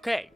Okay.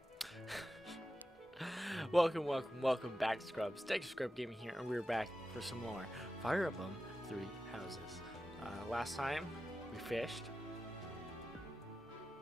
welcome, welcome, welcome back, Scrubs. Deku Scrub Gaming here, and we're back for some more Fire Emblem Three Houses. Uh, last time, we fished.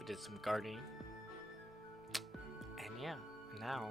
We did some gardening. And yeah, now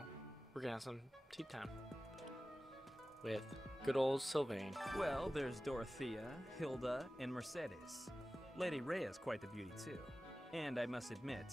we're gonna have some tea time. With good old Sylvain. Well, there's Dorothea, Hilda, and Mercedes. Lady Rhea's quite the beauty too. And I must admit,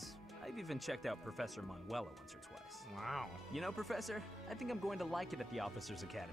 I've even checked out Professor Manuela once or twice. Wow. You know, Professor, I think I'm going to like it at the Officers Academy.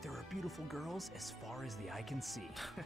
There are beautiful girls as far as the eye can see.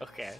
Okay.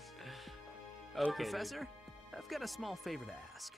Okay. Professor, I've got a small favor to ask.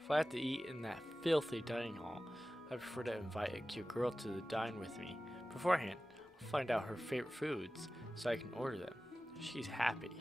If I have to eat in that filthy dining hall, I prefer to invite a cute girl to dine with me. Beforehand, I'll find out her favorite foods so I can order them. She's happy.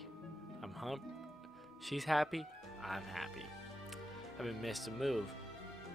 I'm hump. She's happy. I'm happy. I've been missed a move.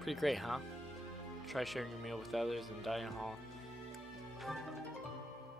Pretty great, huh? Try sharing your meal with others in dining hall.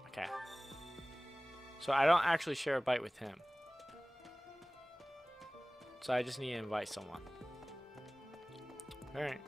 Okay. So I don't actually share a bite with him. So I just need to invite someone. Alright.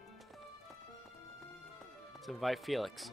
Let's invite Felix.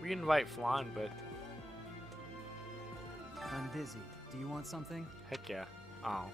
We can invite Flan, but I'm busy. Do you want something? heck yeah. Oh.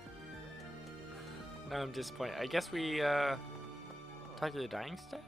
No, I'm disappointed. I guess we, uh, talk to the dying staff?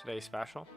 Today's special?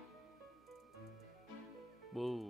Whoa.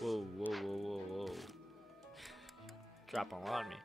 Whoa, whoa, whoa, whoa, whoa. Dropping a lot on me.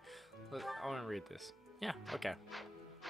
Let- I want to read this. Yeah, okay.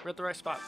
We're at the right spot.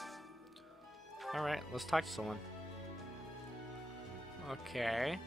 Alright, let's talk to someone. Okay.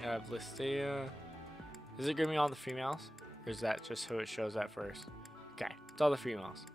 Yeah, I have Listea. Is it giving me all the females? Or is that just who it shows at first? It's all the females.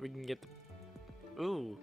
We can get the. Ooh.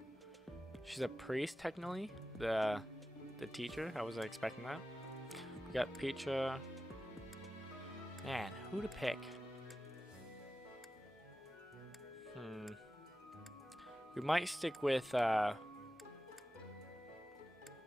She's a priest, technically. The the teacher. I wasn't expecting that. We got Petra. Man, who to pick? Hmm. We might stick with uh,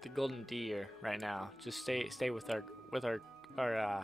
the golden deer right now. Just stay stay with our with our our uh,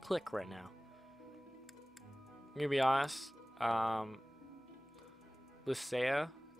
clique right now. I'm gonna be honest. Um,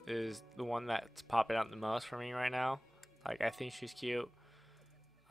is the one that's popping out the most for me right now. Like I think she's cute.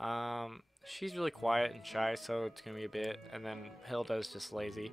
Um, she's really quiet and shy, so it's gonna be a bit. And then Hilda's just lazy.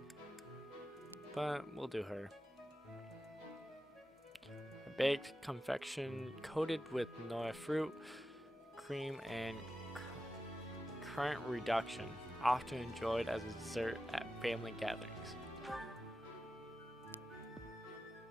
But we'll do her. A baked confection coated with Noa fruit, cream, and cur- currant reduction, often enjoyed as a dessert at family gatherings.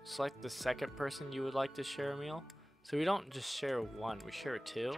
Select the second person you would like to share a meal. So we don't just share one, we share two.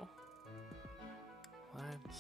What?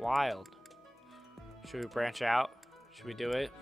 Wild. Should we branch out? Should we do it?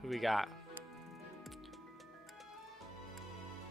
Who we got?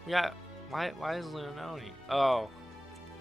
We got. Why? Why is Leononi? Oh,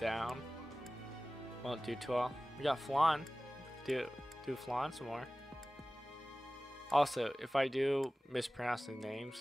down. Won't do too well. We got Flan. Do do Flan some more. Also, if I do mispronounce the names,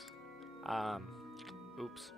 um, oops,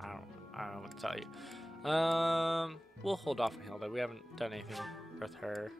I don't, I don't know what to tell you. Um, we'll hold off on Hilda. We haven't done anything with her.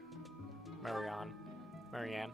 Marianne, Marianne,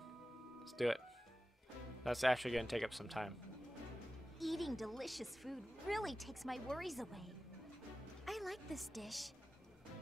let's do it. That's actually gonna take up some time. Eating delicious food really takes my worries away. I like this dish.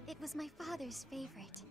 It was my father's favorite.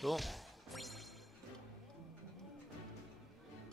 Cool.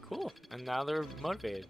Cool. And now they're motivated.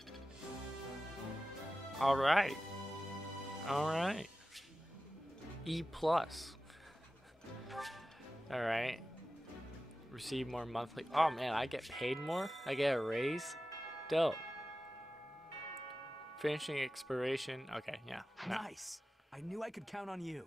All right. All right. E plus. All right. Receive more monthly. Oh man, I get paid more. I get a raise. Dope. Finishing expiration. Okay, yeah. No. Nice. I knew I could count on you.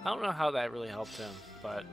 I don't know how that really helped him, but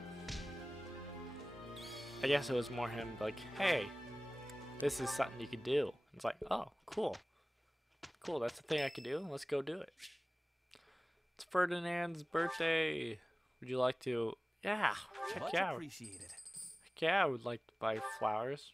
I guess it was more him like, hey, this is something you could do. It's like, oh, cool. Cool, that's the thing I could do. Let's go do it. It's Ferdinand's birthday. Would you like to? Yeah, heck Much yeah. appreciated. Heck yeah, I would like to buy flowers.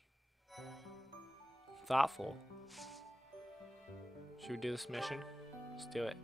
Thoughtful. Should we do this mission? Let's do it.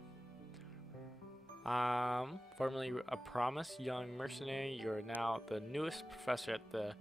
Um, formerly a promised young mercenary, you're now the newest professor at the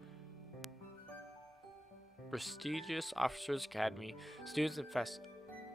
prestigious Officers Academy. Students and fast,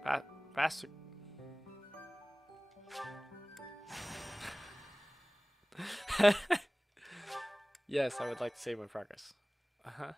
fa- fast. yes, I would like to save my progress. Uh huh.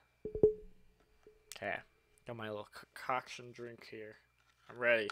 Okay, got my little concoction drink here. I'm ready.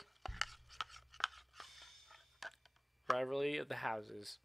Rivalry of the houses.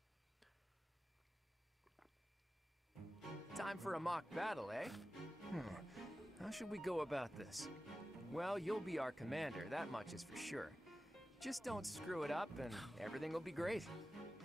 Time for a mock battle, eh? Hmm. How should we go about this? Well, you'll be our commander, that much is for sure. Just don't screw it up and everything will be great.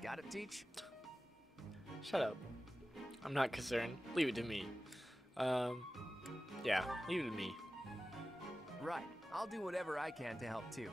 Got it, Teach? Shut up. I'm not concerned. Leave it to me. Um, yeah, leave it to me. Right. I'll do whatever I can to help too.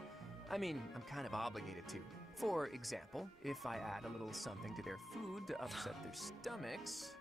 I mean, I'm kind of obligated to. For example, if I add a little something to their food to upset their stomachs.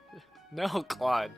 No, Claude.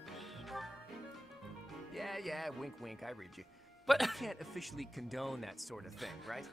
Yeah, yeah, wink, wink, I read you. But You can't officially condone that sort of thing, right?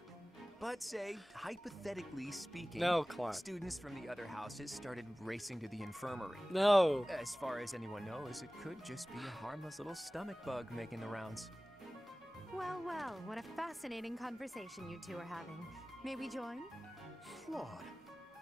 But say, hypothetically speaking, no, Claude. students from the other houses started racing to the infirmary. No. As far as anyone knows, it could just be a harmless little stomach bug making the rounds. Well, well, what a fascinating conversation you two are having. May we join? Claude,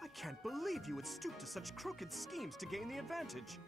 I can't believe you would stoop to such crooked schemes to gain the advantage.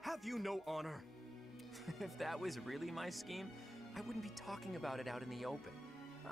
Have you no honor? if that was really my scheme, I wouldn't be talking about it out in the open.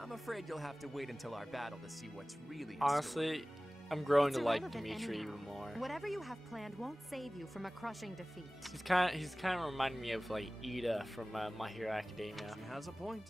I'm afraid you'll have to wait until our battle to see what's really in store. Honestly, I'm growing It's to like Dimitri anyhow. even more. Whatever you have planned won't save you from a crushing defeat. He's kind of he's kind of reminding me of like Iida from uh, My Hero Academia. She has a point.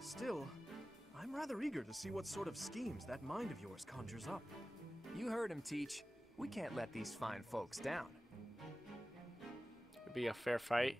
Still, I'm rather eager to see what sort of schemes that mind of yours conjures up. You heard him, Teach. We can't let these fine folks down. It'd be a fair fight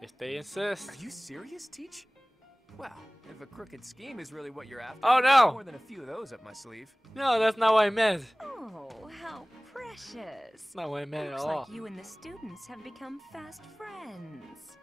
if they insist. Are you serious, Teach? Well, if a crooked scheme is really what you're after, Oh, no! more than a few of those up my sleeve. No, that's not what I meant. Oh, how precious. That's not what I meant at all. like you and the students have become fast friends.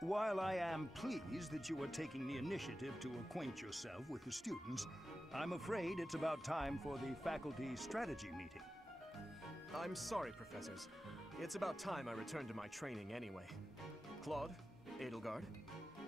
While I am pleased that you are taking the initiative to acquaint yourself with the students, I'm afraid it's about time for the faculty strategy meeting. I'm sorry, professors. It's about time I returned to my training anyway. Claude, Edelgard,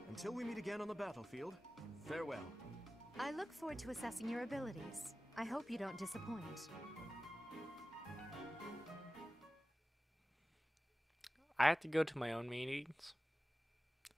until we meet again on the battlefield, farewell. I look forward to assessing your abilities. I hope you don't disappoint. I have to go to my own meetings.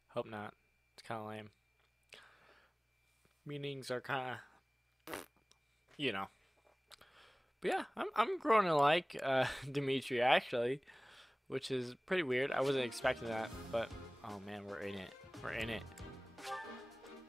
Hope not. It's kind of lame. Meetings are kind of, you know. But yeah, I'm I'm growing to like uh, Dimitri actually, which is pretty weird. I wasn't expecting that, but oh man, we're in it. We're in it.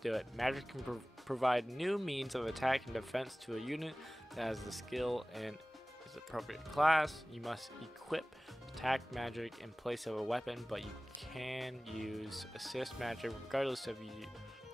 Do it. Magic can pro- provide new means of attack and defense to a unit that has the skill and is appropriate class. You must equip attack magic in place of a weapon, but you can use assist magic regardless of y-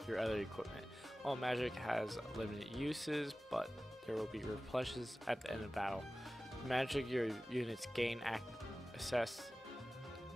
your other equipment. All magic has limited uses, but there will be replenishes at the end of battle. Magic your units gain ac- access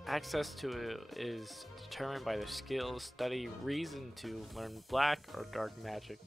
access to is determined by their skills. Study reason to learn black or dark magic.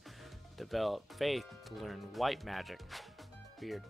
Develop faith to learn white magic. Weird.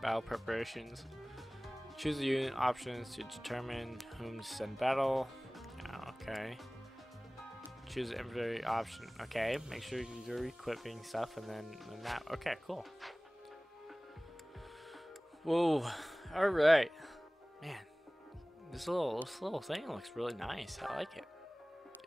Battle preparations. Choose the unit options to determine whom to send battle. Ah, Okay. Choose inventory option. Okay, make sure you're equipping stuff and then, that. Okay, cool. Whoa. Alright. Man. This little this little thing looks really nice. I like it.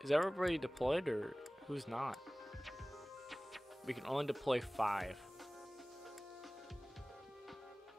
Is everybody deployed or who's not? We can only deploy five.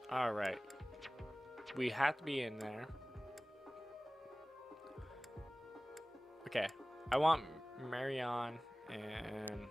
Alright. We have to be in there. Okay. I want Marion and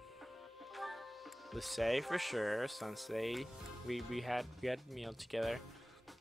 Lissay for sure, they we, we had we had meal together.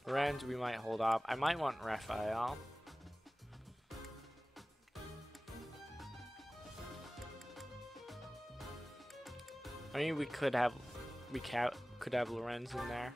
Lorenz we might hold off. I might want Raphael. I mean we could have we ca- could have Lorenz in there.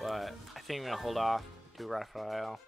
But I think I'm gonna hold off, do Raphael.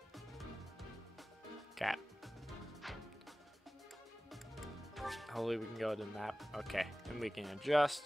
Hopefully we can go to the map. Okay, and we can adjust.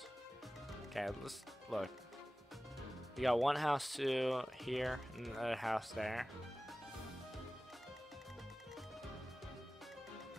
Okay, let's look. We got one house to here and another house there.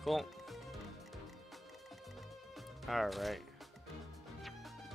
Cool. Alright.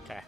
Okay.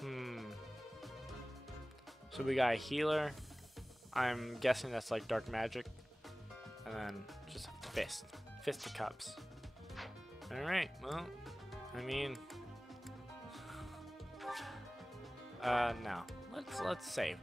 Hmm. So we got a healer. I'm guessing that's like dark magic. And then just a fist. Fist of cups. Alright, well, I mean Uh no. Let's let's save.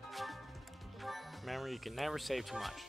Remember you can never save too much.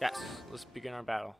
Yes, let's begin our battle.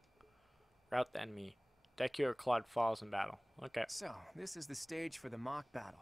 Rout the enemy. Deku or Claude falls in battle. Okay. So, this is the stage for the mock battle.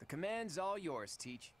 The command's all yours, Teach.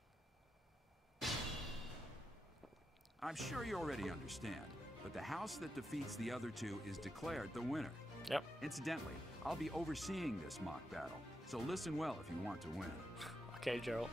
I'm sure you already understand, but the house that defeats the other two is declared the winner. Yep. Incidentally, I'll be overseeing this mock battle, so listen well if you want to win. Okay, Gerald.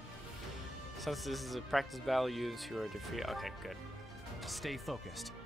Since this is a practice battle, use who are defeated. Okay, good. Stay focused.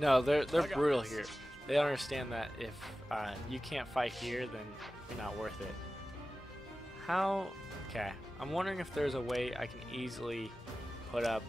No, they're they're brutal this. here. They understand that if uh, you can't fight here, then you're not worth it. How? Okay, I'm wondering if there's a way I can easily put up.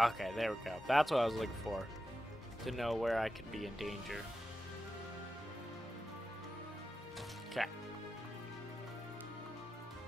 Okay, there we go. That's what I was looking for. To know where I could be in danger. Okay.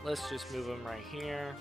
Let's just move them right here.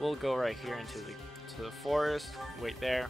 We'll go right here into the to the forest. Wait there.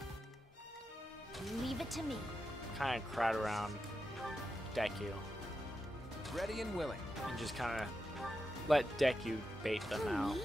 Leave it to me. Kind of crowd around Deku Ready and willing. and just kind of let Deku bait them out.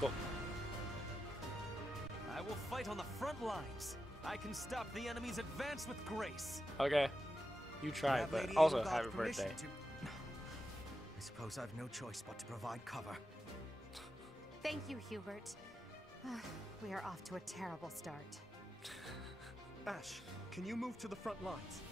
Cool. I will fight on the front lines. I can stop the enemy's advance with grace. Okay. You try, but Lady also happy birthday. to- I suppose I've no choice but to provide cover. Thank you, Hubert. we are off to a terrible start. Ash, can you move to the front lines?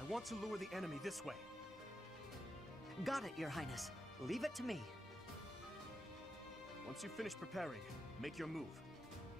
I want to lure the enemy this way. Got it, Your Highness. Leave it to me. Once you finish preparing, make your move.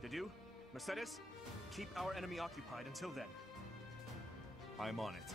Did you? Mercedes? Keep our enemy occupied until then. I'm on it.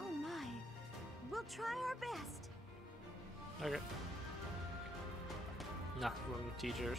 Oh my. We'll try our best. Okay. Not from teachers.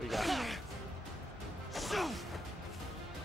We got. it.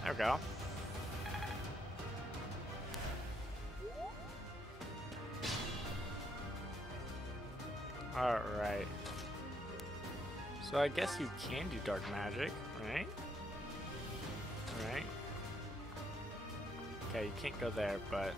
There we go. Alright. So I guess you can do dark magic, right? Right? Okay, you can't go there, but...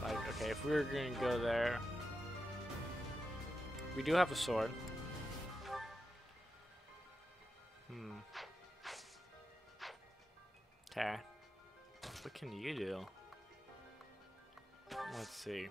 Like, okay, if we were gonna go there... We do have a sword. Hmm. Okay. What can you do? Let's see.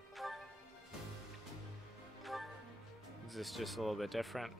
Is this just a little bit different?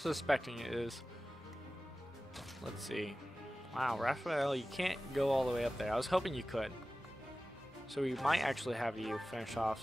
Suspecting it is. Let's see. Wow, Raphael, you can't go all the way up there. I was hoping you could. So we might actually have you finish off.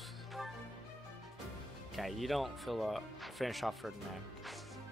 Okay, you don't fill up. Finish off Ferdinand.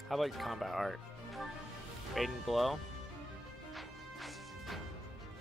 How about combat art? Fading Blow.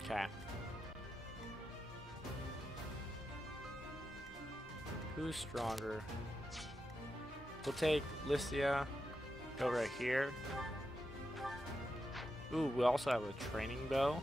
Okay. Who's stronger? We'll take Lycia. Go right here. Ooh, we also have a training bow.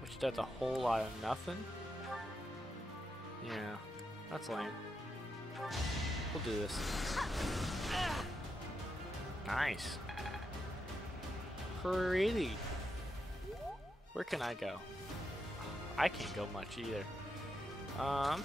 Which does a whole lot of nothing. Yeah, that's lame. We'll do this. Nice. Pretty. Where can I go? I can't go much either. Um,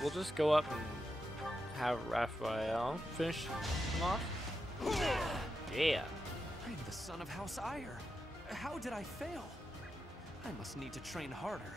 we'll just go up and have Raphael finish him off. Yeah. I'm the son of House Aegir. How did I fail? I must need to train harder.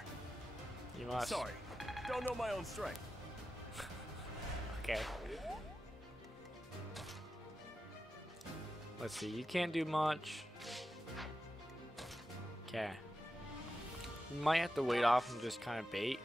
You must. Sorry. Don't know my own strength. Okay. Let's see. You can't do much. Okay. You might have to wait off and just kind of bait.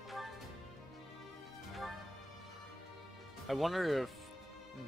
I wonder if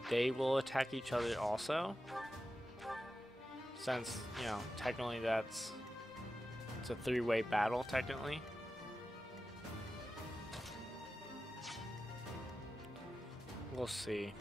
they will attack each other also. Since, you know, technically that's it's a three-way battle technically. We'll see.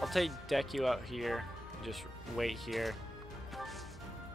I'll take Deku out here. Just wait here.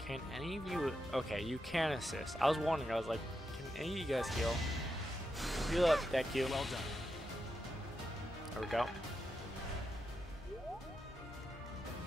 Can any of you... Okay, you can assist. I was wondering. I was like, can any of you guys heal? Heal up, Deku. Well done. We go.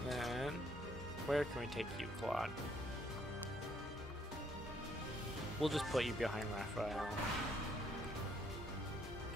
Then, where can we take you, Claude? We'll just put you behind Raphael.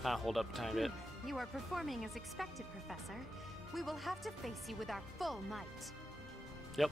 Kind of hold up a tiny bit. Hmm, you are performing as expected, Professor. We will have to face you with our full might. Yep.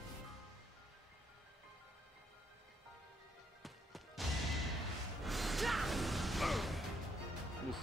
Oof.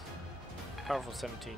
Powerful 17.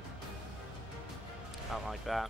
Don't like that.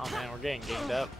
Oh man, we're getting gamed up.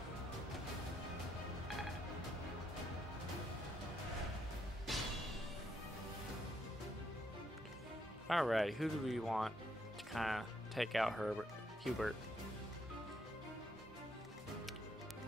Alright, who do we want to kind of take out Herbert, Hubert?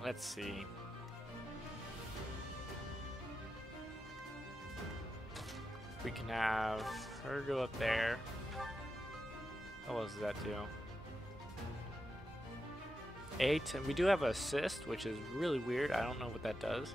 Let's see. We can have her go up there. What does that do? Eight, and we do have a assist, which is really weird. I don't know what that does.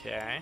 Okay.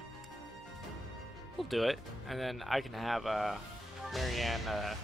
We'll do it, and then I can have uh, Marianne uh,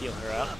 heal her up.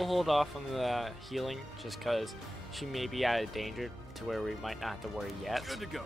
We'll hold off on the healing just because she may be out of danger to where we might not have to worry yet. Good to go.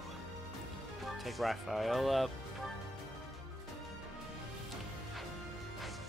Take Raphael up.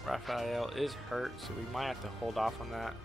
Raphael is hurt, so we might have to hold off on that.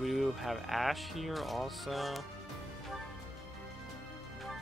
We do have Ash here also.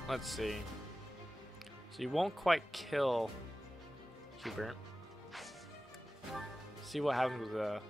Let's see. So you won't quite kill Hubert. See what happens with the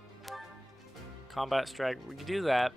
combat strike. We can do that.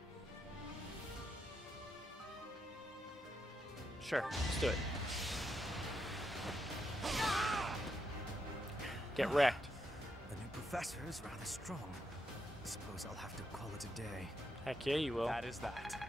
Sure, let's do it. Get wrecked. The new professor is rather strong. I Suppose I'll have to call it a day. Heck yeah, you will. That is that.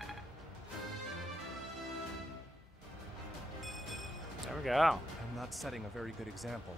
There we go. I'm not setting a very good example.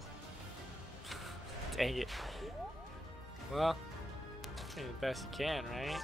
Dang it. Well, the best you can, right?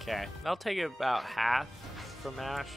Okay, that'll take about half from Ash.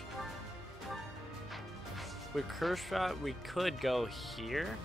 With Curved Shot, we could go here,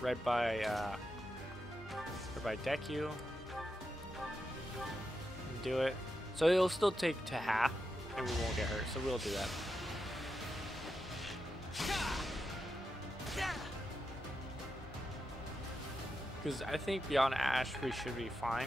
right by, uh, right by Deku. Do it. So it'll still take to half, and we won't get hurt, so we'll do that. Because I think beyond Ash, we should be fine.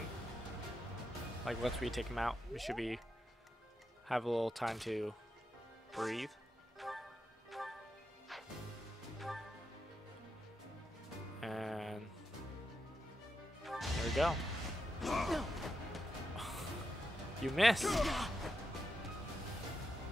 Like, once we take him out, we should be have a little time to breathe. And there we go. you missed.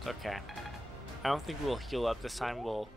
Okay. I don't think we'll heal up this time. We'll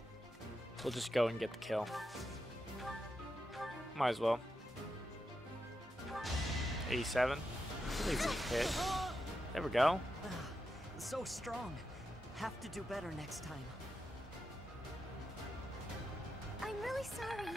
we'll just go and get the kill. Might as well. 87. Really good hit. There we go. So strong. Have to do better next time. I'm really sorry.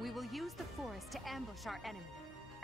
We will use the forest to ambush our enemy.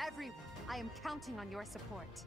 Everyone, I am counting on your support.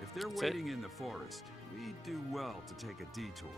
If they're That's it. waiting in the forest, we do well to take a detour.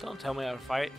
Don't tell me how to fight.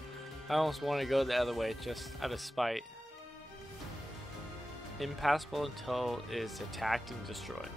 I almost want to go the other way, just out of spite. Impassable until it is attacked and destroyed.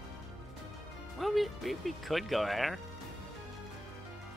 Well, we, we, we could go there.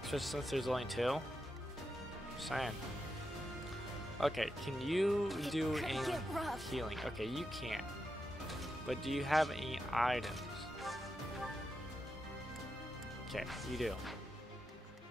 Just since there's only two. Just saying. Okay, can you do any healing? Okay, you can't. But do you have any items? Okay, you do.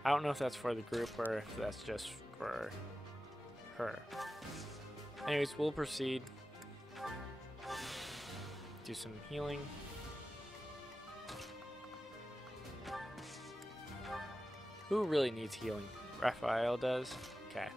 I don't know if that's for the group or if that's just for her. Anyways, we'll proceed. Do some healing. Who really needs healing? Raphael does? Okay.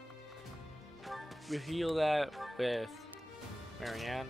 We heal that with Marianne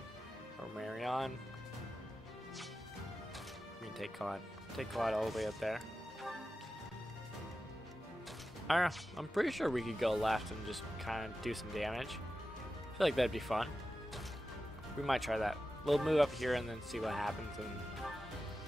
or Marianne. We can take Claude. Take Claude all the way up there. I don't know. I'm pretty sure we could go left and just kind of do some damage. I feel like that'd be fun. We might try that. We'll move up here and then see what happens and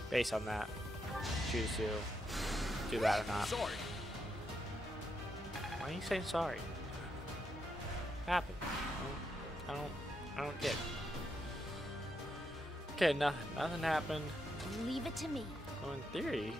based on that, choose to do that or not. Sorry. Why are you saying sorry? Happened. I don't, I don't, I don't get. It. Okay, nothing, nothing happened. Leave it to me. So in theory, you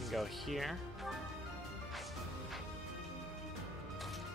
can go here.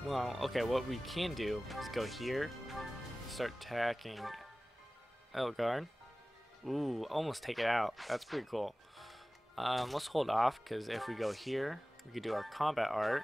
Well, okay, what we can do is go here, start attacking Edelgard. Ooh, almost take it out. That's pretty cool. Um, let's hold off, because if we go here, we could do our combat art.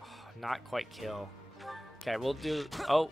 Oh, not quite kill. Okay, we'll do... Oh!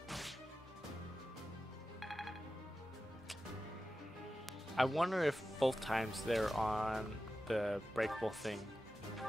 I wonder if both times they're on the breakable thing.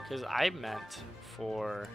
Because I meant for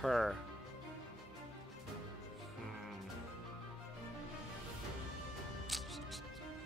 her. Hmm.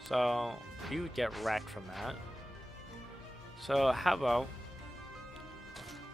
So, you would get wrecked from that. So, how about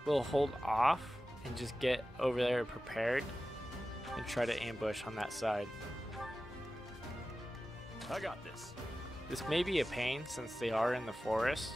we'll hold off and just get over there prepared and try to ambush on that side. I got this. This may be a pain since they are in the forest.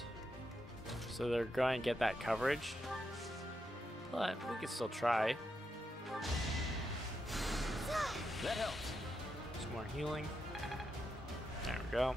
So they're going to get that coverage. But we can still try. That helps. Some more healing. There we go.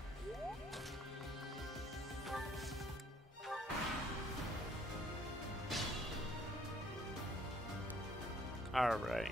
Alright.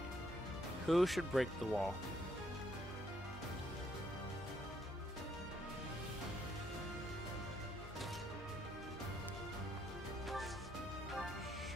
Who should break the wall?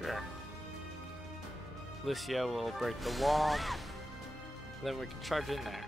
Sure. Lucia will break the wall. Then we can charge in there.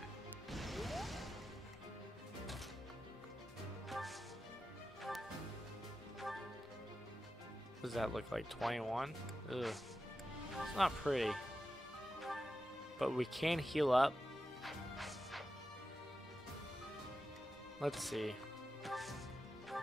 Does that look like 21? Ugh. It's not pretty. But we can heal up. Let's see.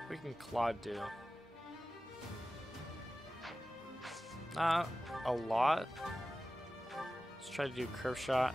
We can Claude do. Not a lot. Let's try to do curve shot.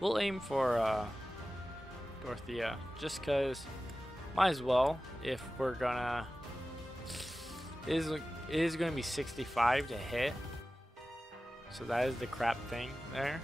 We'll aim for uh, Dorothea, just cause might as well if we're gonna. It is it is gonna be 65 to hit, so that is the crap thing there.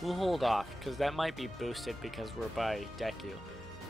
We'll hold off because that might be boosted because we're by Deku.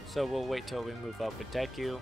So we'll wait till we move up with Deku.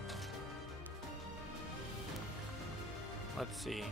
Let's see.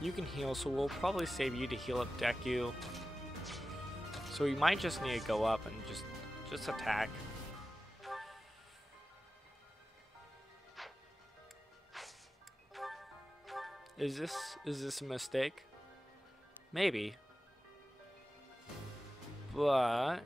You can heal, so we'll probably save you to heal up Deku. So we might just need to go up and just just attack. Is this is this a mistake? Maybe. But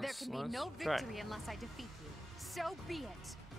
there can be no try. victory unless I defeat you. So be it.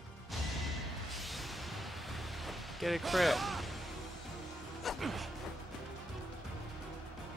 Get a crit.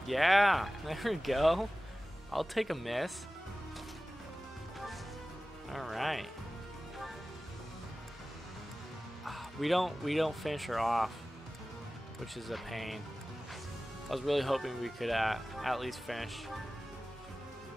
Yeah, there we go. I'll take a miss. All right. We don't we don't finish her off, which is a pain. I was really hoping we could uh, at least finish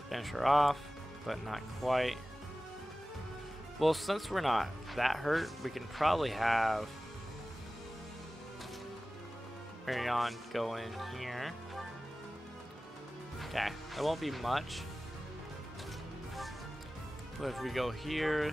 finish her off, but not quite. Well, since we're not that hurt, we can probably have Marion go in here. Okay, that won't be much. But if we go here,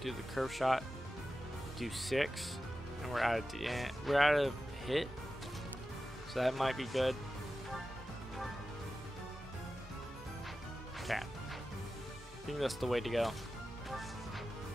do the curve shot, do six, and we're out of the end. we're out of hit, so that might be good. Okay. I think that's the way to go.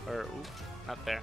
Or, not there.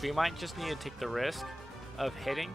We might just need to take the risk of hitting.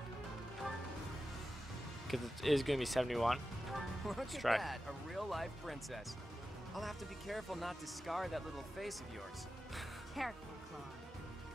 Because it is going to be 71. Look Let's try. that, a real-life princess. I'll have to be careful not to scar that little face of yours. Careful, Claude.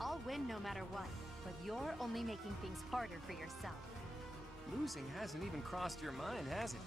I'll win no matter what, but you're only making things harder for yourself. Losing hasn't even crossed your mind, has it?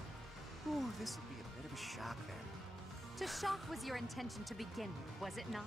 Ooh, this will be a bit of a shock then. To shock was your intention to begin with, was it not?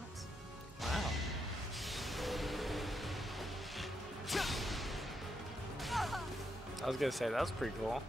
Wow. I was gonna say that was pretty cool.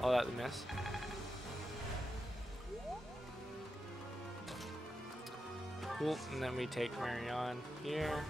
All that to miss. Cool, and then we take Marion here,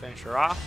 finish her off.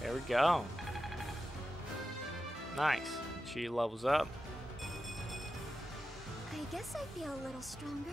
There we go. Nice. She levels up. I guess I feel a little stronger.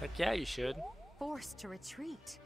Heck yeah, you should. Forced to retreat.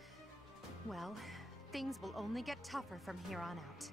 Well, things will only get tougher from here on out.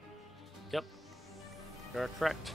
Yep. You're correct.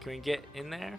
Can we get in there?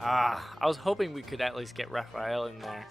Ah, I was hoping we could at least get Raphael in there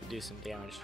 to do some damage.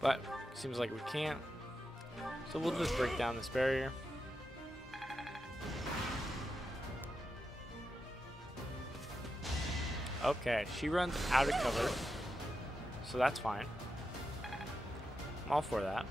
But, seems like we can't. So we'll just break down this barrier. Okay, she runs out of cover. So that's fine. I'm all for that.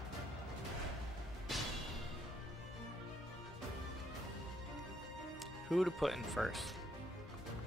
Who to put in first?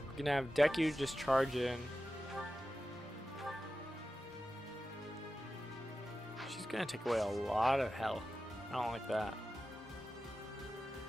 We're gonna have Deku just charge in. She's gonna take away a lot of health. I don't like that.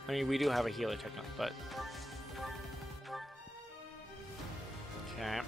I mean, we do have a healer technically, but okay.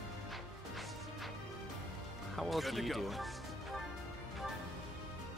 How well Good do you go. do?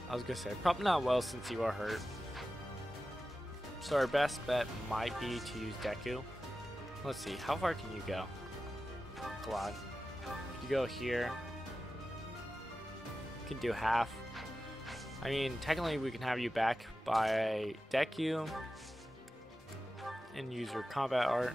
I was gonna say probably not well since you are hurt. So our best bet might be to use Deku. Let's see, how far can you go? Claude. You go here. You can do half. I mean, technically we can have you back by Deku and use your combat art.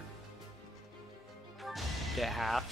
Get half.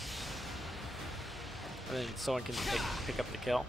And then someone can pick, pick up the kill.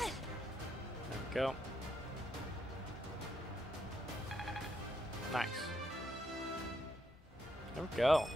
There we go. Nice. There we go.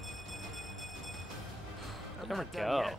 There we go.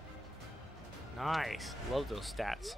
Nice. Love those stats.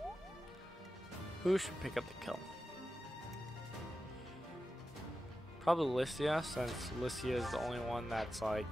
Who should pick up the kill? Probably Lycia, since Lycia is the only one that's like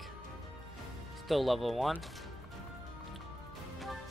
still level one.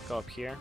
Go up here.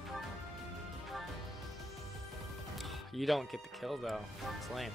You don't get the kill though. It's lame.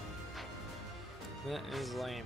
That is lame.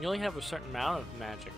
You only have a certain amount of magic.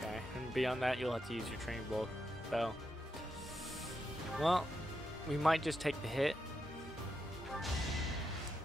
Okay, and beyond that, you'll have to use your training bow. bow. Well, we might just take the hit.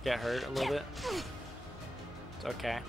Get hurt a little bit. It's okay.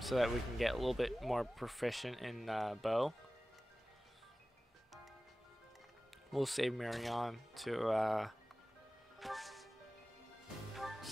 So that we can get a little bit more proficient in uh, bow. We'll save Marion to uh,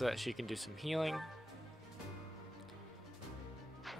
so that she can do some healing.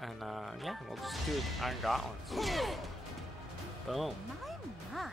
And uh, yeah, we'll just do Iron Gauntlets. Boom. My, my.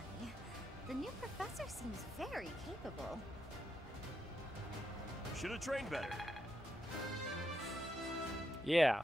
The new professor seems very capable. Should have trained better. Yeah.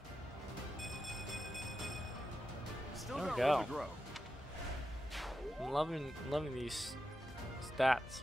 Still There we got go. room to grow. I'm loving loving these stats.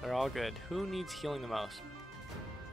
They're all good. Who needs healing the most?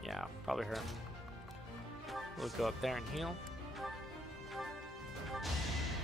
Yeah, probably her. We'll go up there and heal.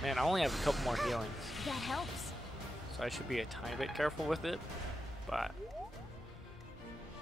Man, I only have a couple more healings, That helps. so I should be a tiny bit careful with it. But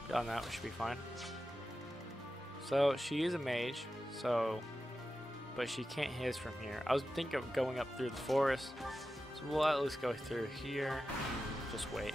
beyond that, we should be fine. So she is a mage, so but she can't hit us from here. I was thinking of going up through the forest, so we'll at least go through here. Just wait.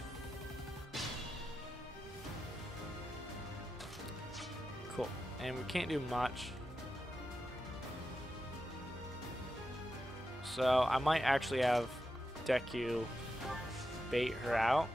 And we can't do much. So I might actually have Deku bait her out.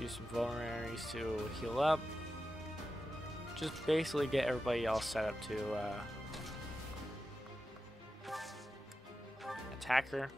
Use some vulneraries to heal up. just basically get everybody all set up to uh, attack her.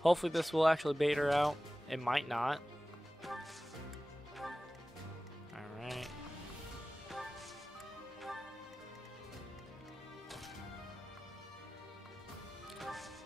Hopefully this will actually bait her out. It might not.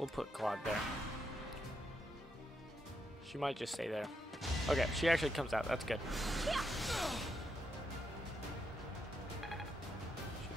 We'll put Claude there. She might just stay there. Okay, she actually comes out. That's good. She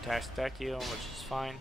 attacks Deku, which is fine.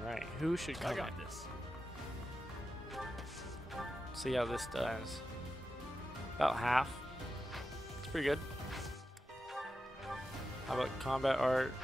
Alright, who should come I got in? this. See how this does. About half. It's pretty good. How about combat art?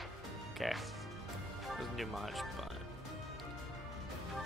Okay. Doesn't do much, but...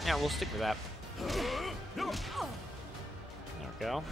Yeah, we'll stick with that. There we go.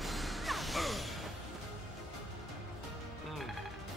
Hmm.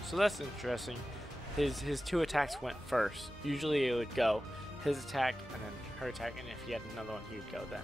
So that's interesting. His his two attacks went first. Usually it would go his attack and then her attack, and if he had another one, he would go then.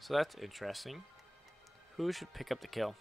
So that's interesting. Who should pick up the kill?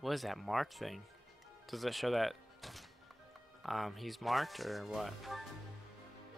What is that mark thing? Does it show that um, he's marked or what?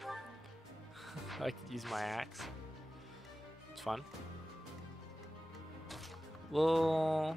I could use my axe. It's fun. We'll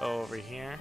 go over here.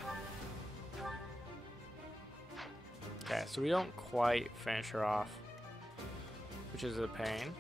Okay, so we don't quite finish her off, which is a pain.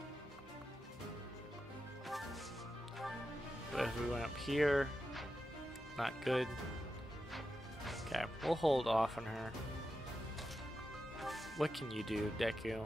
But if we went up here, not good. Okay, we'll hold off on her. What can you do, Deku?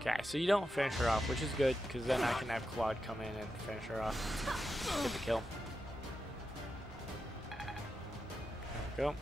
Okay, so you don't finish her off, which is good, because then I can have Claude come in and finish her off. Get the kill. There we go.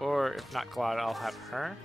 Or if not Claude, I'll have her.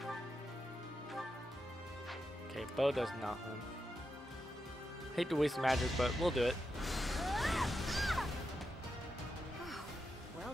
Okay, Bo does nothing. Hate to waste magic, but we'll do it.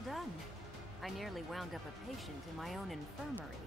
Done. I nearly wound up a patient in my own infirmary.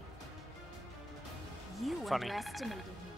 You Funny. underestimated me.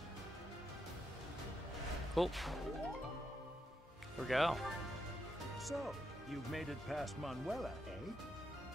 Cool. Here we go. So, you've made it past Manuela, eh?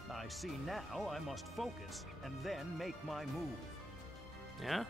I see now I must focus and then make my move. Yeah.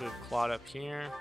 Move Claude up here.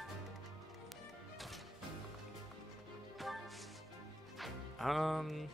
Um.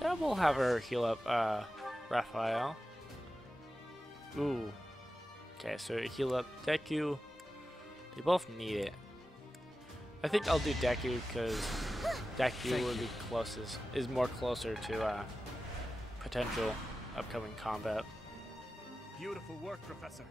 Yeah, we'll have her heal up uh, Raphael. Ooh. Okay, so heal up Deku. They both need it. I think I'll do Deku because Deku will be closest, is more closer to uh, potential upcoming combat. Beautiful work, Professor.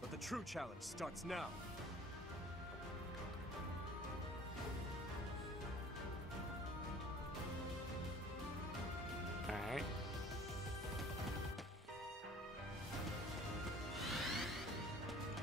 But the true challenge starts now. Alright.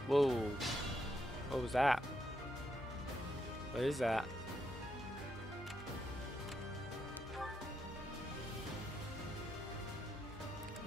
Whoa. What was that? What is that?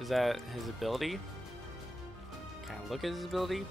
Is that his ability? Can I look at his ability?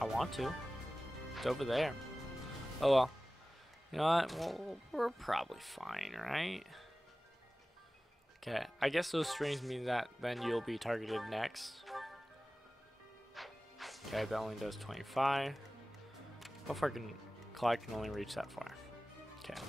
I want to. It's over there. Oh well. You know what? Well, we're probably fine, right? Okay, I guess those strings mean that then you'll be targeted next. Okay, that only does 25. How far can Claude can only reach that far? Okay,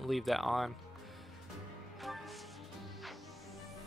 leave that on.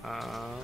Um,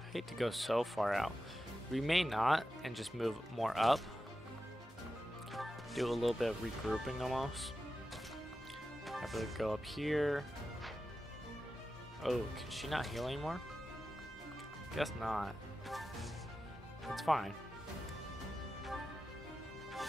I hate to go so far out. We may not, and just move more up. Do a little bit of regrouping almost. Go up here. Oh, can she not heal anymore? Guess not. It's fine.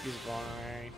Use vulnerary.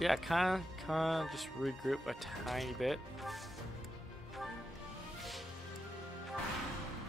Yeah, kind of, kind of just regroup a tiny bit.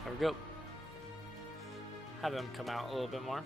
There we go. Have them come out a little bit more.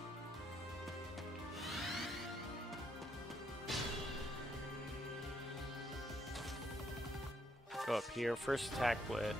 Go up here. First attack with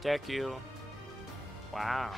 Deku. Wow.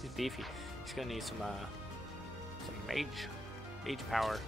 He's beefy. He's gonna need some uh some mage mage power.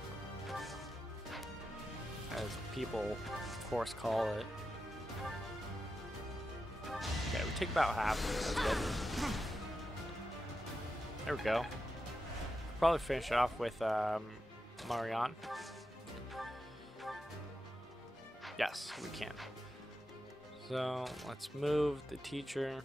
As people of course call it. Okay, we take about half. There we go. Probably finish it off with um Marianne. Yes, we can. So let's move the teacher.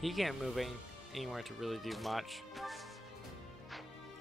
He can't move any, anywhere to really do much.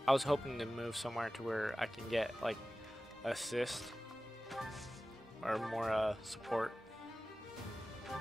I was hoping to move somewhere to where I can get like assist or more uh, support. Okay,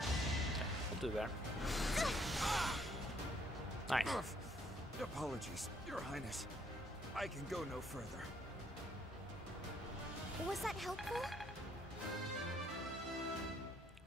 we'll do that. Nice. Apologies, Your Highness. I can go no further. Was that helpful?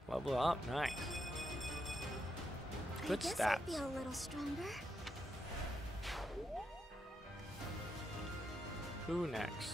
Level up, nice. Good I guess stats. I feel a little stronger. Who next?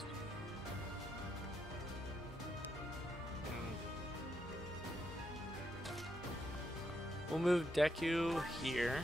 Hmm. We'll move Deku here.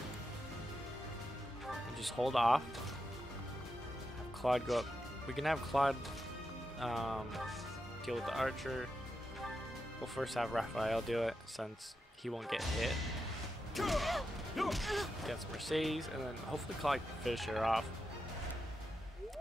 And just hold off. Have Claude go up. We can have Claude um, deal with the archer. We'll first have Raphael do it since he won't get hit. Against Mercedes, and then hopefully Claude can finish her off.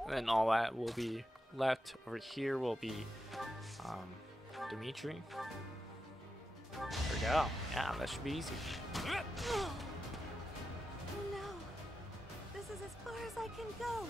And then all that will be left over here will be um, Dimitri. There we go. Yeah, that should be easy. Oh no. This is as far as I can go.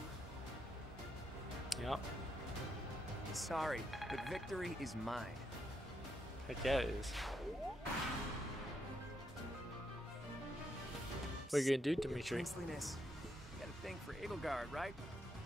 Yep. Sorry, but victory is mine. Heck yeah, it is. What are you gonna do, Dimitri? princeliness. You got a thing for Edelgard, right?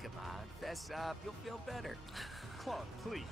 Come on, fess up. You'll feel better. Claude, please.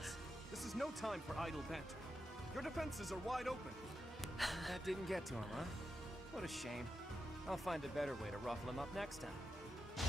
This is no time for idle banter. Your defenses are wide open. That didn't get to him, huh? What a shame. I'll find a better way to ruffle him up next time.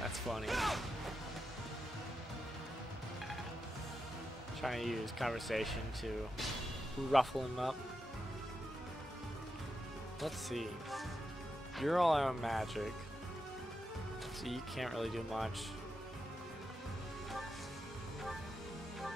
That's funny. Trying to use conversation to ruffle him up. Let's see. You're all out of magic. So you can't really do much.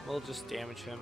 We'll just damage him.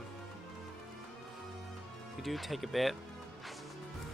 We do take a bit.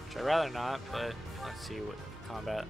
Which I'd rather not, but let's see what combat.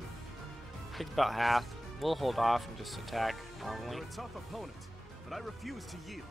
Take about half. We'll hold off and just attack normally. You're a tough opponent, but I refuse to yield.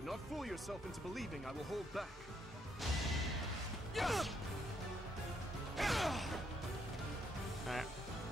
Do not fool yourself into believing I will hold back. Alright,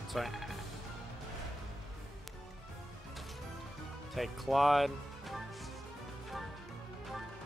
sorry. Take Claude.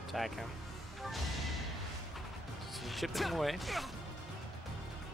Attack him. You chip him away.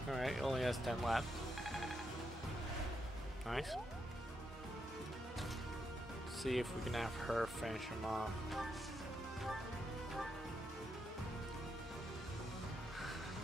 Alright, only has 10 left. Nice. See if we can have her finish him off.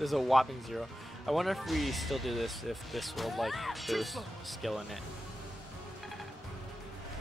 There's a whopping zero. I wonder if we still do this, if this will like boost skill in it.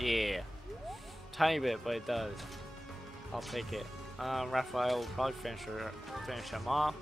Yeah. Tiny bit, but it does. I'll take it. Um, Raphael will probably finish her, finish him off.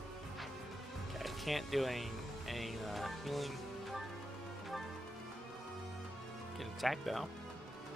Okay, I can't do any, any uh, healing. Can attack though.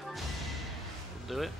We'll do it.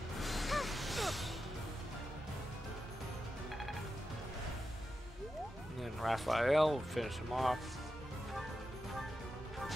Raphael will finish him off.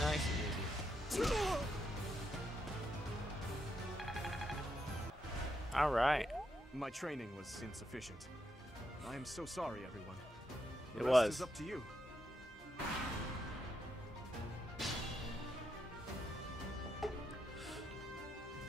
Nice and easy. Alright. My training was insufficient. I am so sorry, everyone. The It rest was. is up to you.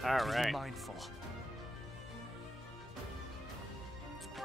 Alright. Be mindful.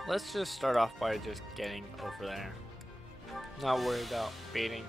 Let's just start off by just getting over there. Not worried about baiting.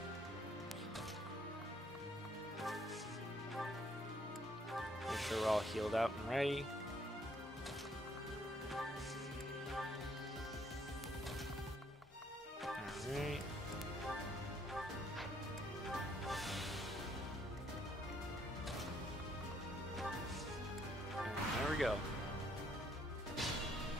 Make sure we're all healed up and ready. Alright.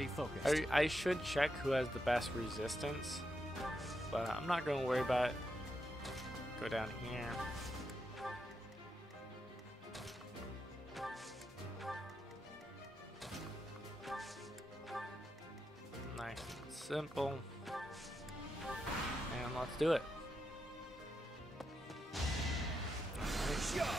Stay focused. I, I should check who has the best resistance, but I'm not going to worry about it. Go down here. Nice and simple. And let's do it.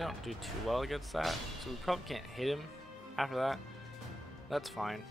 Don't do too well against that, so we probably can't hit him after that. That's fine.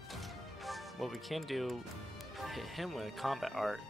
What we can do, hit him with a combat art.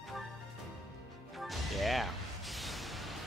Yeah.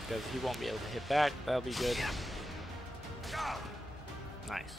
Because he won't be able to hit back, that'll be good. Nice.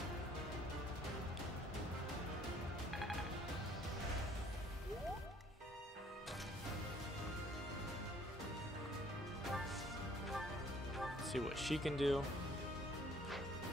see what she can do.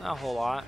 Not a whole lot.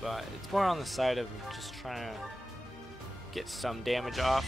But it's more on the side of just trying to get some damage off.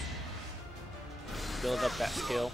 Build up that skill.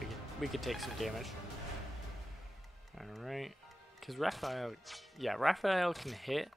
We could, we could take some damage. Alright. Because Raphael, yeah, Raphael can hit,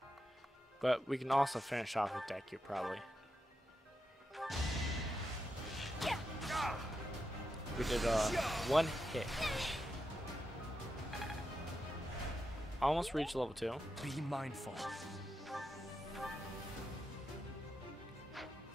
but we can also finish off with Deku probably. We did uh, one hit. Almost reached level 2. Be mindful.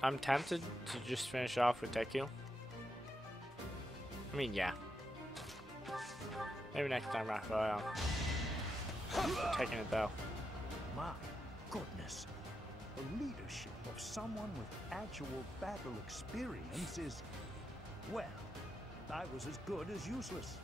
I'm tempted to just finish off with Deku. I mean, yeah. Maybe next time, Raphael. Taking it though. My goodness. The leadership of someone with actual battle experience is, well, I was as good as useless.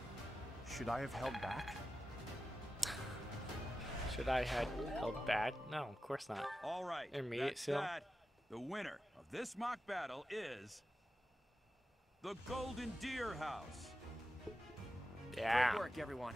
Should I have held back? Should I had held back? No, of course not. All right. Intermediate that's seal. that. The winner of this mock battle is the Golden Deer House. Yeah. Great work, everyone.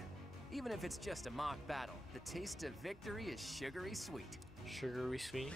Even if it's just a mock battle, the taste of victory is sugary sweet. Sugary sweet.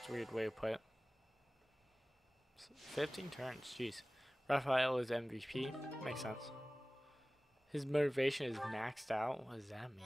It's a weird way to put it. 15 turns, jeez. Raphael is MVP. Makes sense. His motivation is maxed out. What does that mean?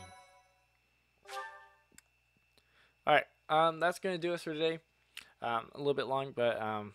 Alright, um, that's going to do us for today. Um, a little bit long, but um,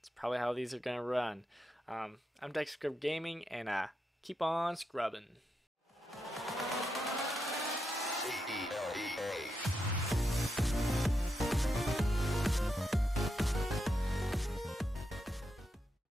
it's probably how these are going to run. Um, I'm Dex Gaming, and uh, keep on scrubbing.